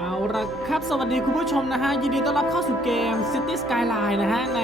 เอาละครับสวัสดีคุณผู้ชมนะฮะ ยินดีต้อนรับเข้าสู่เกม City Skyline นะฮะ ใน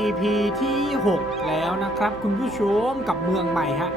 EP ที่ 6 แล้วนะครับ คุณผู้ชมกับเมืองใหม่ฮะ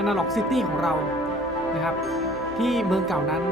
Analog City ของเรานะครับ ที่เมืองเก่านั้น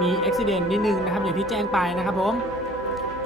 มีอุบิเหตุนิดนึงนะครับ อย่างที่แจ้งไปนะครับผม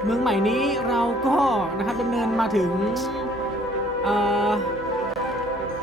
เมืองใหม่นี้เราก็นะครับดำเนินมาถึง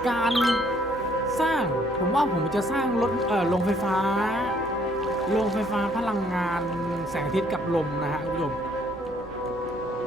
การสร้างผมว่าผมจะสร้างรถโรงไฟฟ้า โรงไฟฟ้าพลังงานแสงอาทิตย์กับลมนะฮะคุณผู้ชม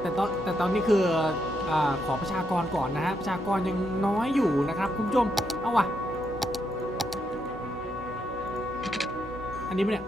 แต่ตอนแต่ตอนนี้คืออขอประชากรก่อนนะฮะประชากรยังน้อยอยู่นะครับคุณผู้ชมเอาวะอันนี้ปะเนี่ย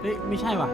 เฮ้ยไม่ใช่ว่ะ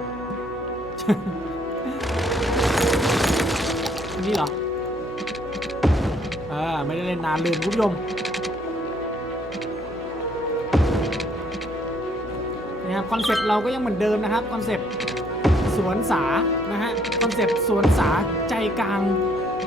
อันนี้เหรอเออไม่ได้เล่นนานลืมคุณผู้ชม นะครับคอนเซปต์เราก็ยังเหมือนเดิมนะครับคอนเซปต์สวนสานะฮะคอนเซปต์สวนสาใจกลาง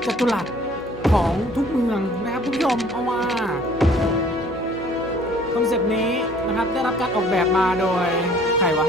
จัตุรัสของทุกเมืองนะครับคุณผู้ชมเอาว่าคอนเซปต์นี้นะครับได้รับการออกแบบมาโดยใครวะ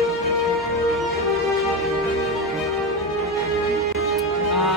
อ่า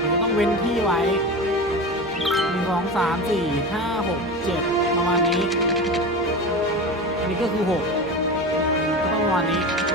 ผมจะต้องเว้นที่ไว้หนึ่งสองสามสี่ห้าหกเจ็ดประมาณนี้ อันนี้ก็คือหก ก็ต้องประมาณนี้โอ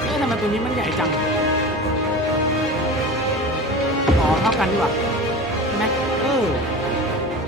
เอ๊ะทำไมตัวนี้มันใหญ่จัง อ๋อเท่ากันดีกว่าใช่ไหมเออ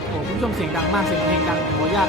โอ้คุณผู้ชมเสียงดังมากเสียงเพลงดังขออนุญาต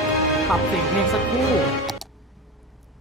ปรับเสียงเพลงสักครู่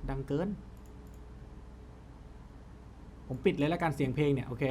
ดังเกินผมปิดเลยแล้วกันเสียงเพลงเนี่ย โอเค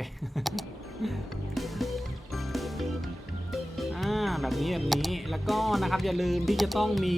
อ่าแบบนี้แบบนี้แล้วก็นะครับอย่าลืมที่จะต้องมี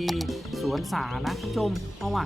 สวนสานะชมเพราะว่า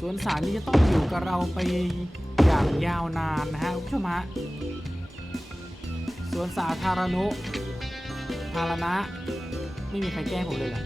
สวนสานี่จะต้องอยู่กับเราไปอย่างยาวนานนะฮะคุณผู้ชมฮะสวนสาธารณุธารณะ ไม่มีใครแก้ผมเลยเหรอ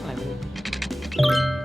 อะไรวะเ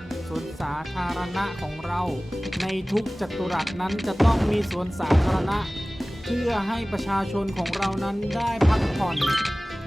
นี่ยนะครับสวนสาธารณะของเรา ในทุกจัตุรัสนั้นจะต้องมีสวนสาธารณะ เพื่อให้ประชาชนของเรานั้นได้พักผ่อน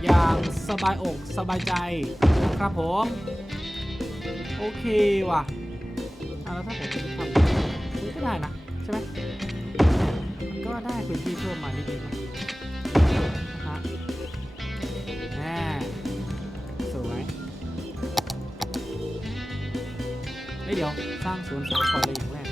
อย่างสบายอกสบายใจนะครับผม โอเคว่ะอะแล้วถ้าผมทำนี่ก็ได้นะใช่ไหมมันก็ได้พื้นที่เพิ่มมานิดนึงนะ เดียวสร้างสวนสาก่อนเลยอย่างแรก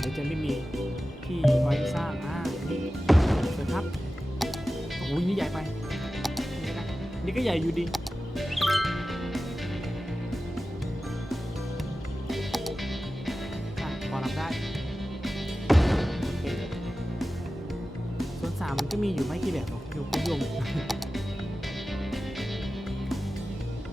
เดี๋ยวจะไม่มีที่ไว้สร้างอ่านี่สร็จครับโอ้ยนี่ใหญ่ไปนี่ก็ใหญ่อยู่ดี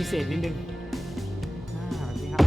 พิเศษนิดนึงอ่าแบบนี้ครับ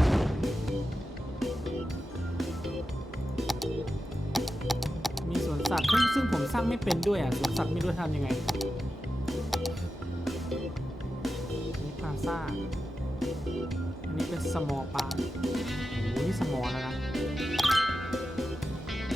มีสวนสัตว์ซึ่งซึ่งผมสร้างไม่เป็นด้วยอะสวนสัตว์ไม่รู้จะทำยังไงนี่พาซ่าอันนี้เป็นสมอปาโอ้โหนี่สมอแล้วนะ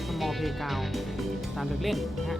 สมอเพกาวตามเด็กเล่นนะฮะ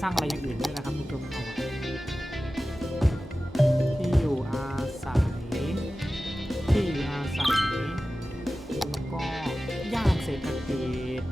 สร้างอะไรอย่างอื่นด้วยนะครับคุณผู้ชมเอาไว้ที่อยู่อาศัย ที่อยู่อาศัยแล้วก็ย่านเศรษฐกิจ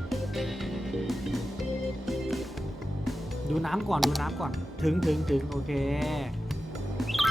ดูน้ำก่อนดูน้ำก่อนถึงถึงถึงโอเค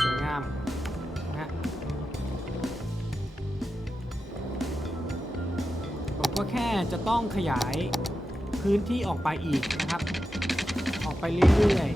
สวยงามนะฮะผมก็แค่จะต้องขยายพื้นที่ออกไปอีกนะครับ ไปเรื่อย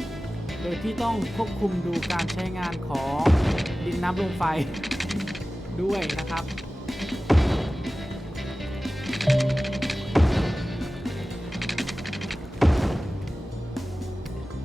ๆ โดยที่ต้องควบคุมดูการใช้งานของดินน้ำลมไฟด้วยนะครับ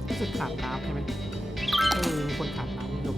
รู้สึกขาดน้ำใช่ไหมเออมีคนขาดน้ำอยู่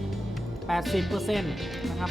80%นะครับ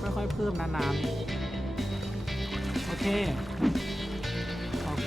ค่อยๆ เพิ่มนะน้ำโอเค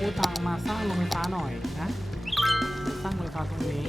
กู้ตังมาสร้างโรงไฟฟ้าหน่อยนะ สร้างโรงไฟฟ้าตรงนี้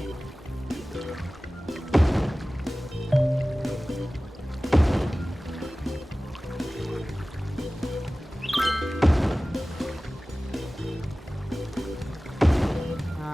อ่า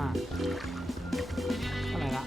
เท่าไหร่ละ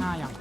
ห้าอย่าง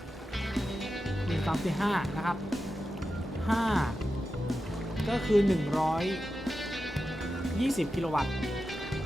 หนึ่งสามสี่ห้านะครับห้าก็คือหนึ่งร้อย ยี่สิบกิโลวัตต์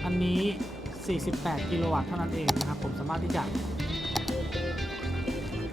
อันนี้ 48 กิโลวัตต์เท่านั้นเองนะครับ ผมสามารถที่จะ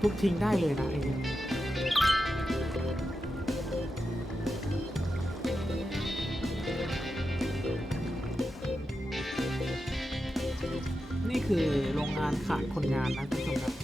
ทุบทิ้งได้เลยนะไอ้เนี่ยนี่คือโรงงานขาดคนงานนะคุณผู้ชมครับ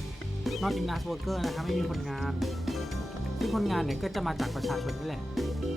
not enough worker นะครับไม่มีคนงาน ซึ่งคนงานเนี่ยก็จะมาจากประชาชนนี่แหละ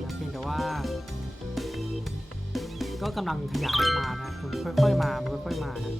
นะเพียงแต่ว่า ก็กำลังขยายมานะคุณค่อยๆมามันค่อยๆมานะ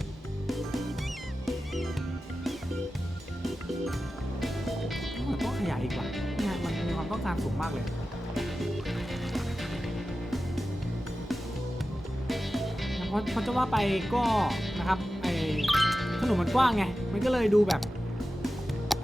มันต้องขยายอีกว่าเนี่ยมันมีความต้องการสูงมากเลยเพราะเพราะจะว่าไปก็นะครับไอถนนมันกว้างไง มันก็เลยดูแบบ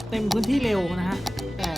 เต็มพื้นที่เร็วนะฮะ แต่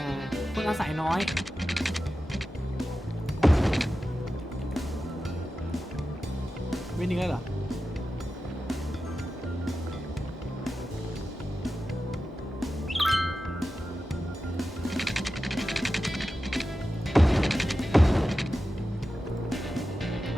คนอาศัยน้อย เว้นอีกแล้วเหรอ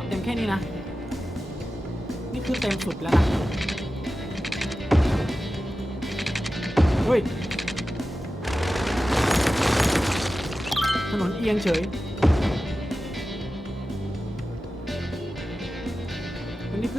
เต็มแค่นี้นะ นี่คือเต็มสุดแล้วนะเฮ้ย ถนนเอียงเฉย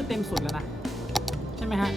เต็มสุดแล้วนะ ใช่ไหมฮะ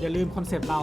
อย่าลืมคอนเซปต์เรา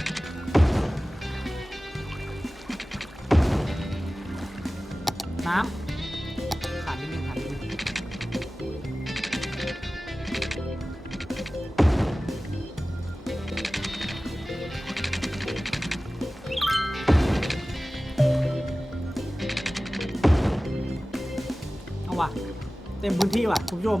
พื้นที่ว่ะคุณผู้ชม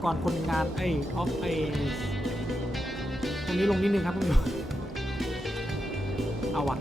ากรคนงานไอ้ออฟไอ้ตรงนี้ลงนิดนึงครับคุณผู้ชมเอาวะ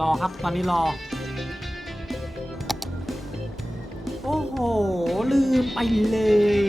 รอครับ ตอนนี้รอ โอ้โห ลืมไปเลย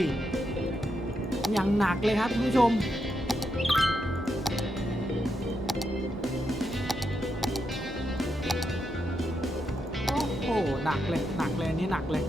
อย่างหนักเลยครับคุณผู้ชม นักเลยหนักเลยนี่หนักเลย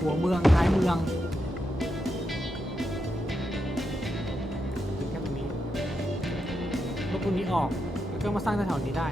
หัวเมืองท้ายเมืองแค่ตรงนี้ลบตรงนี้ออก แล้วก็มาสร้างแถวนี้ได้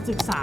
การศึกษา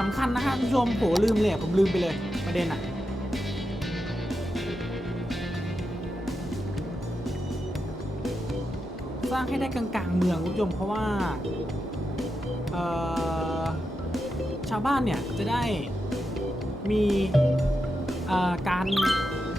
สำคัญนะฮะคุณผู้ชมโหลืมเลยผมลืมไปเลยประเด็นอะสร้างให้ได้กลางๆเมืองคุณผู้ชมเพราะว่าชาวบ้านเนี่ยจะได้มีการ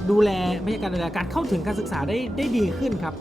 ดูแลไม่ใช่การดูแลการเข้าถึงการศึกษาได้ได้ดีขึ้นครับ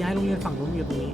ย้ายโรงเรียนฝั่งนู้นอยู่ตรงนี้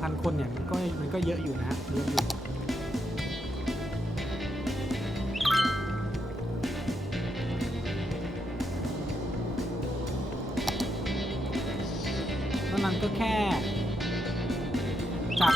พันคนเนี่ยมันก็มันก็เยอะอยู่นะเยอะอยู่นั่นก็แค่จัด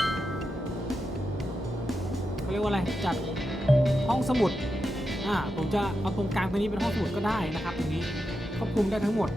เขาเรียกว่าอะไรจัดห้องสมุดอ่าผมจะเอาตรงกลางตรงนี้เป็นห้องสมุดก็ได้นะครับตรงนี้ครอบคลุมได้ทั้งหมด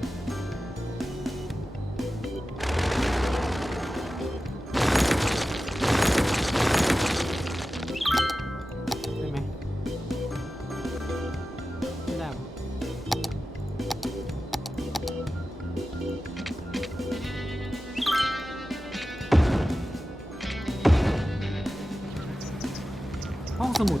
สมุด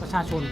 ประชาชน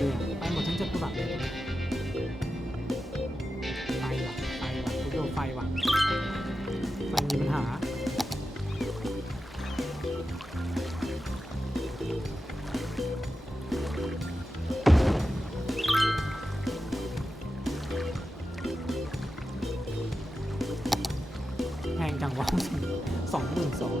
สอง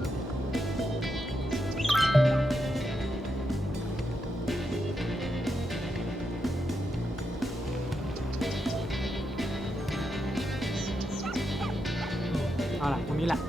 เอาล่ะตรงนี้แหละ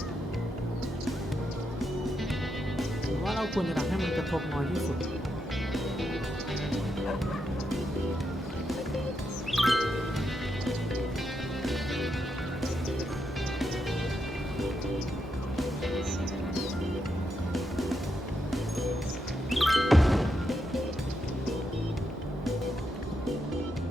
ผมว่าเราควรจะทำให้มันกระทบน้อยที่สุด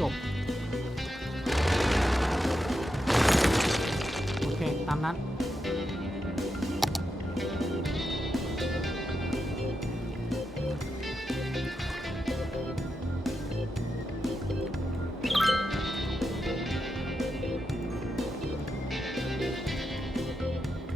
จบ โอเค ตามนั้น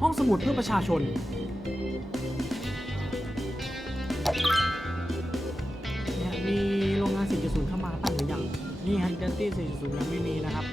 ห้องสมุดเพื่อประชาชนเนี่ยมีโรงงาน 4.0 เข้ามาตั้ง นี่ฮะ Identity 4.0ยังไม่มีนะครับ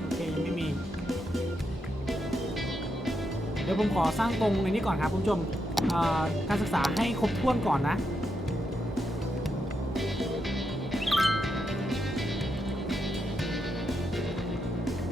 โอเคยังไม่มี เดี๋ยวผมขอสร้างตรงในนี้ก่อนครับคุณผู้ชมการศึกษาให้ครบถ้วนก่อนนะ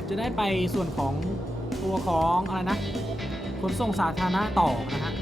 จะได้ไปส่วนของตัวของอะไรนะขนส่งสาธารณะต่อนะฮะ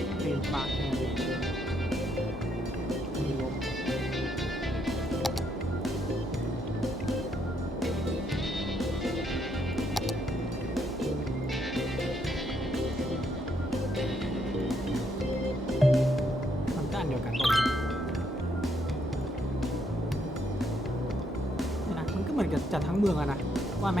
จัดทั้งเมืองอะนะว่าไหม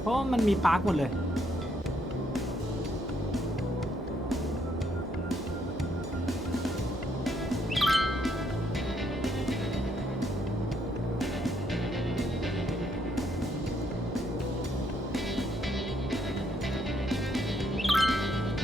เพราะมันมีปาร์คหมดเลย อ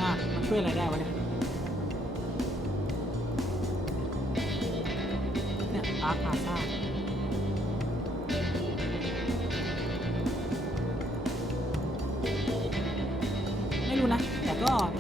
ะมันช่วยอะไรได้วะเนี่ย เนี่ยอาร์คพาซ่า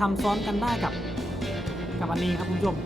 ทำซ้อนกันได้กับกับอันนี้ครับคุณผู้ชม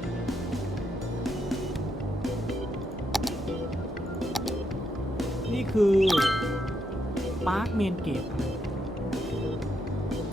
นี่คือปาร์คเมนเกต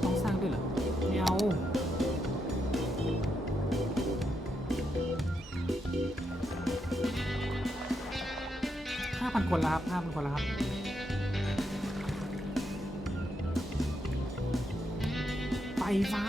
ต้องสร้างด้วยเหรอไม่เอาห้าพันคนแล้วครับห้าพันคนแล้วครับไฟฟ้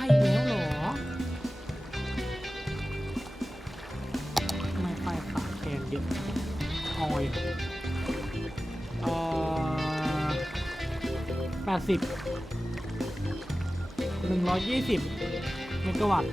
เยอะออยเออแปดสิบหนึ่งร้อยยี่สิบเมกะวัตต์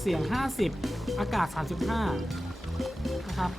เสียง 50 อากาศ 35 นะครับ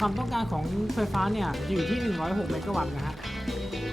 ความต้องการของไฟฟ้าเนี่ยอยู่ที่ 106 เมกะวัตต์นะฮะ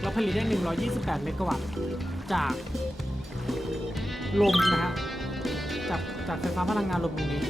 เราผลิตได้ 128 เมกะวัตต์จากลมนะฮะ จากจากไฟฟ้าพลังงานลมตรงนี้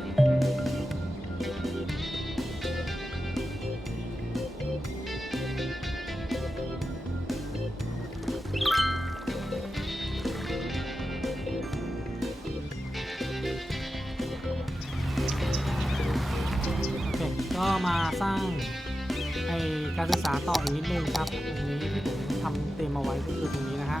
ตรงนี้ที่ผมทำเต็มเอาไว้ก็คือตรงนี้นะฮะ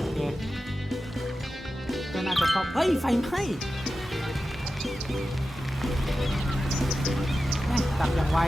โอเคก็น่าจะครอบเฮ้ย ไฟไหม้แม่ดับอย่างไว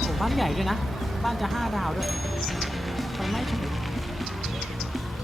โอ้บ้านใหญ่ด้วยนะ บ้านจะ5ดาวด้วยไฟไหม้เฉย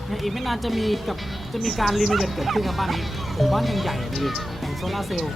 เนี่ยอีกไม่นานจะมีกับจะมีการรีโนเวทเกิดขึ้นกับบ้านนี้โอ้บ้านยังใหญ่อะดูดิแห่งโซลาเซลล์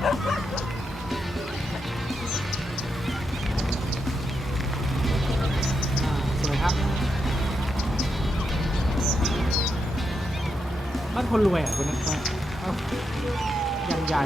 สวยครับ บ้านคนรวยอะคนนั้นเอ้ายังใหญ่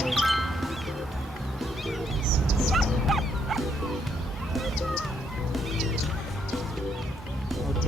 โอเค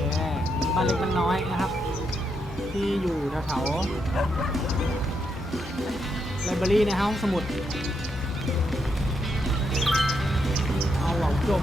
บ้านเล็กบ้านน้อยนะครับ ที่อยู่แถวๆ ไลบรารีในห้องสมุด เอาหล่าจบ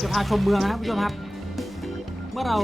จะพาชมเมืองนะครับผู้ชมครับ เมื่อเรา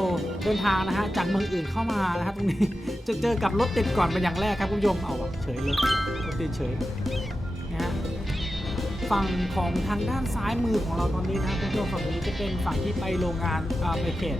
เดินทางนะฮะจากเมืองอื่นเข้ามานะครับตรงนี้จะเจอกับรถติดก่อนเป็นอย่างแรกครับคุณผู้ชมเอาวะเฉยเลยรถติดเฉย ฝั่งของทางด้านซ้ายมือของเราตอนนี้นะครับคุณผู้ชมฝั่งนี้จะเป็นฝั่งที่ไปโรงงานไปเขต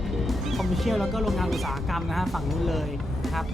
คอมเมอร์เชียลแล้วก็โรงงานอุตสาหกรรมนะฮะฝั่งนู้นเลยนะครับ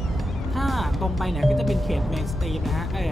ถ้าตรงไปเนี่ยก็จะเป็นเขตเมนสตรีทนะฮะเออ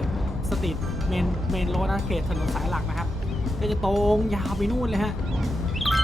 สตรีทเมนเมนโรดนะเขตถนนสายหลักนะครับ ก็จะตรงยาวไปนู่นเลยฮะ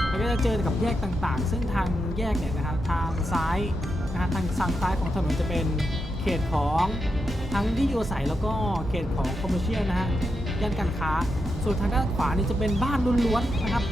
แล้วก็จะเจอกับแยกต่างๆ ซึ่งทางแยกเนี่ยนะครับทางซ้ายนะฮะทางฝั่งซ้ายของถนนจะเป็นเขตของทั้งที่อยู่อาศัยแล้วก็เขตของคอมเมอร์เชียลนะฮะย่านการค้า ส่วนทางด้านขวานี่จะเป็นบ้านล้วนๆนะครับ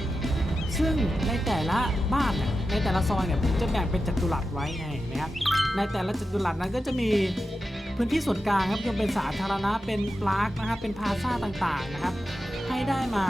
ซึ่งในแต่ละบ้านเนี่ยในแต่ละซอยเนี่ยผมจะแบ่งเป็นจัตุรัสไว้ไงนะครับในแต่ละจัตุรัสนั้นก็จะมีพื้นที่ส่วนกลางครับยังเป็นสาธารณะเป็นปลาร์กนะครับเป็นพาซ่าต่างๆนะครับ ให้ได้มา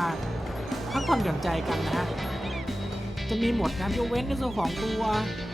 พักผ่อนหย่อนใจกันนะฮะจะมีหมดนะครับยกเว้นในส่วนของตัว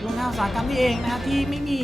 โรงงานอุตสาหกรรมนี่เองนะฮะที่ไม่มี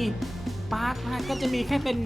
ปาร์คนะฮะก็จะมีแค่เป็น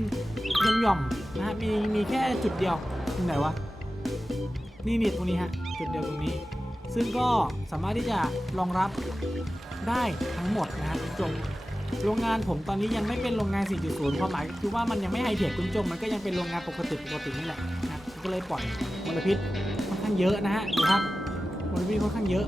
หย่อมๆนะฮะมีมีแค่จุดเดียวตรงไหนวะ นี่นี่ตรงนี้ฮะจุดเดียวตรงนี้ ซึ่งก็สามารถที่จะรองรับได้ทั้งหมดนะฮะคุณผู้ชมโรงงานผมตอนนี้ยังไม่เป็นโรงงาน 4.0 ความหมายคือว่ามันยังไม่ไฮเทคคุณผู้ชมมันก็ยังเป็นโรงงานปกติปกตินี่แหละนะก็เลยปล่อยมลพิษค่อนข้างเยอะนะฮะดูครับมลพิษค่อนข้างเยอะ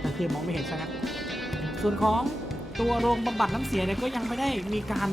แต่คือมองไม่เห็นซะงั้นส่วนของตัวโรงบำบัดน้ำเสียเนี่ยก็ยังไม่ได้มีการ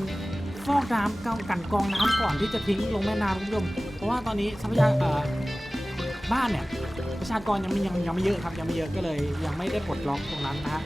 ฟอกน้ำกันกรองน้ำก่อนที่จะทิ้งลงแม่น้ำคุณผู้ชมเพราะว่าตอนนี้ทรัพยากร บ้านเนี่ยประชากรยังไม่ยังยังไม่เยอะครับยังไม่เยอะก็เลยยังไม่ได้ปลดล็อกตรงนั้นนะฮะ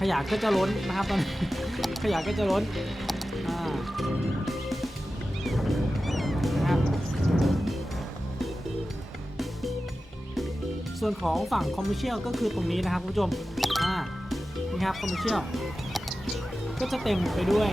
ขยะก็จะล้นนะครับตอนนี้ขยะก็จะล้นอ่านะครับส่วนของฝั่งคอมเมอร์เชียลก็คือตรงนี้นะครับคุณผู้ชมอ่านี่ครับคอมเมอร์เชียลก็จะเต็มไปด้วย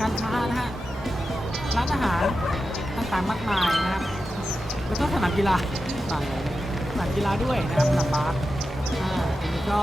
การค้านะฮะ ร้านอาหารต่างๆมากมายนะครับ แล้วก็สนามกีฬาต่างๆสนามกีฬาด้วยนะครับสนามบาสอ่าอันนี้ก็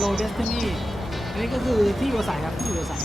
Low Destiny อันนี้ก็คือที่อยู่อาศัยครับที่อยู่อาศัย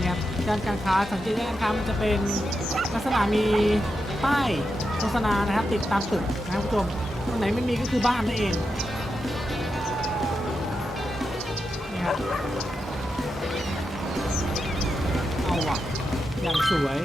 เนี่ยครับการการค้าสังเกตว่าการค้ามันจะเป็นลักษณะมีป้ายโฆษณานะครับ ติดตามตึกนะครับคุณผู้ชมตรงไหนไม่มีก็คือบ้านนั่นเอง สวย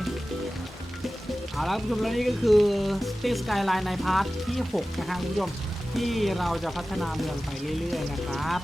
เอาละคุณผู้ชมแล้วนี่ก็คือ City Skyline ในพาร์ทที่ 6 นะครับคุณผู้ชมที่เราจะพัฒนาเมืองไปเรื่อยๆนะครับ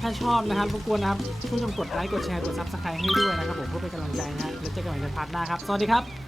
ถ้าชอบนะครับรบกวนนะครับผู้ชมกดไลค์กดแชร์กดซับสไครต์ให้ด้วยนะครับผมเพื่อเป็นกำลังใจนะฮะแล้วเจอกันใหม่ในพาร์ทหน้าครับ สวัสดีครับ